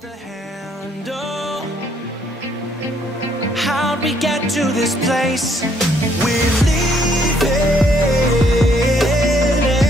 the handle. How'd we get to this place? We're leaving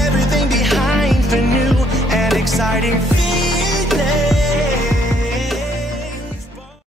everything behind for new and exciting feelings.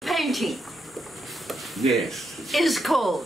painting Yes. is called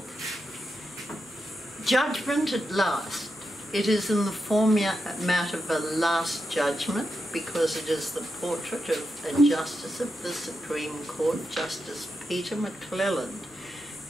Judgment at Last. It is in the format of a last judgment because it is the portrait of a Justice of the Supreme Court, Justice Peter McClellan,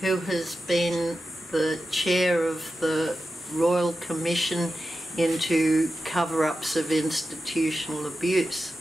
who has been the chair of the Royal Commission into cover-ups of institutional abuse.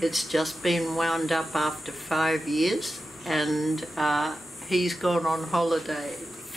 It's just been wound up after five years, and uh, he's gone on holiday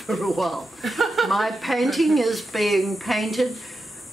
for a while. My painting is being painted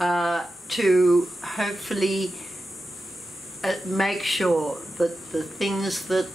uh, to hopefully uh, make sure that the things that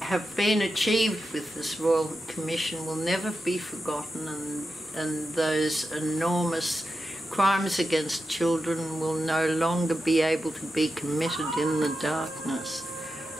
have been achieved with this Royal Commission will never be forgotten, and, and those enormous crimes against children will no longer be able to be committed in the darkness.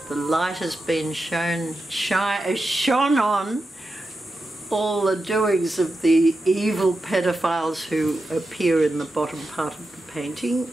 The light has been shown, shone on all the doings of the evil pedophiles who appear in the bottom part of the painting.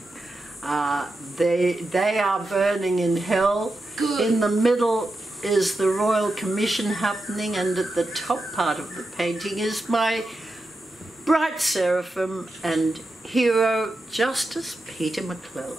Uh, they, they are burning in hell. In the middle is the Royal Commission happening, and at the top part of the painting is my bright seraphim and hero, Justice Peter McClellan.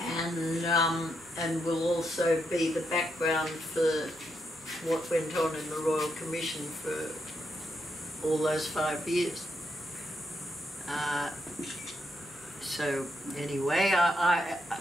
And, um, and will also be the background for what went on in the Royal Commission for all those five years. Uh, so anyway, I, I, I,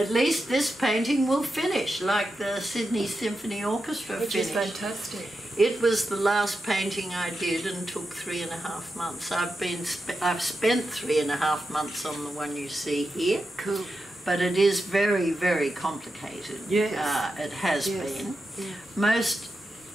at least this painting will finish like the Sydney Symphony Orchestra Which is fantastic. It was the last painting I did and took three and a half months. I've been sp- I've spent three and a half months on the one you see here, Cool. But it is very very complicated. Yes. uh, it has Yes. been. Yeah. Most,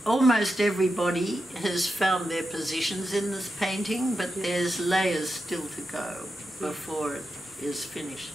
almost everybody has found their positions in this painting, but there's layers still to go before it is finished.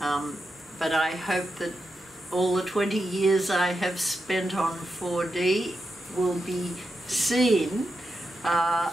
Um, but I hope that all the 20 years I have spent on 4D will be seen uh,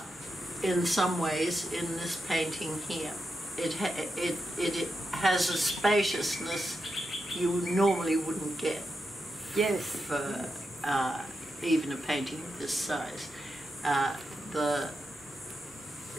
in some ways in this painting here. It, it, it, it has a spaciousness you normally wouldn't get Yes. for uh, even a painting of this size. Uh, the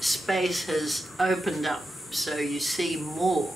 space has opened up so you see more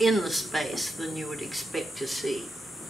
in the space than you would expect to see.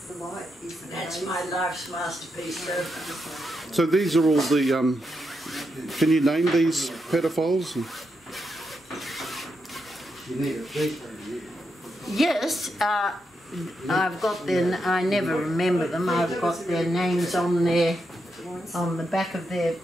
The light is That's my life's masterpiece so far. So these are all the. Um, can you name these pedophiles? Yes, uh, I've got their, I never remember them, I've got their names on their, on the back of their,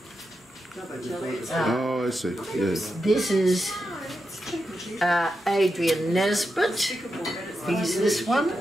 Oh, I see. Yes. this is uh, Adrian Nesbitt, he's this one.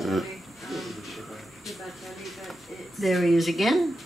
There he is again.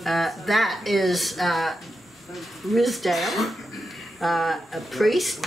Uh, that is uh, Ridsdale, uh, a priest.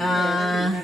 Uh,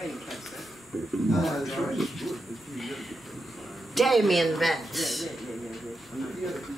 Damien Vance.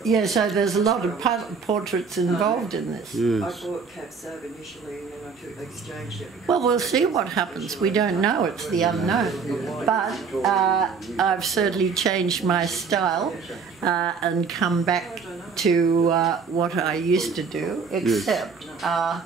Yeah, so there's a lot of portraits involved in this. I bought Cap Sab initially and then I took exchanged it. Well, we'll see what happens. We don't know. It's the unknown. But uh, I've certainly changed my style uh, and come back to uh, what I used to do, except uh,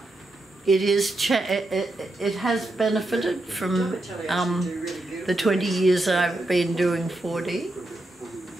it is cha- it, it, it has benefited from um, the 20 years I've been doing 4D, Yeah,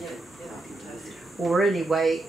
yeah, I can taste it. or anyway.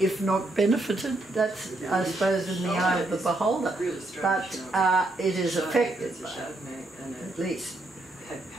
If not benefited, that's I suppose in the eye of the beholder. But uh, it is effective, It's a Chardonnay at it least.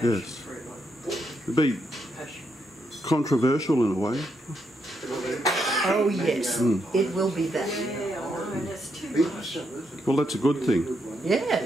Yes. it. It'd be controversial in a way. Oh, yes, it will be that. Yeah, I know, that's too. Well, that's a good thing. Yeah.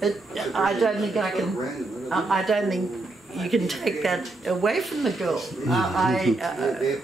But I don't think I can, I I don't think you can take that away from the girl. I, I, uh,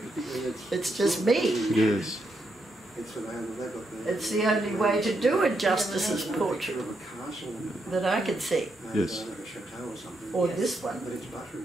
it's just me. Yes. It's the only way to do a justice's portrait that I can see. Yes. Or this one. But it's buttery.